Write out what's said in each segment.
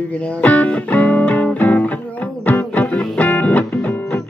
You know,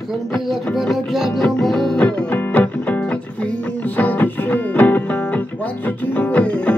couldn't be lucky about no job no more. Got the queen inside you shirt, What you do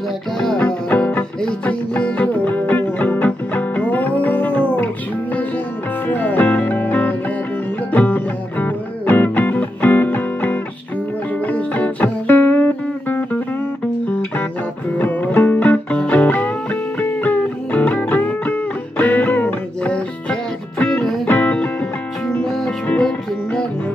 years I got 18 years old. Oh, two years a. I've been looking at the world. School was a waste of time.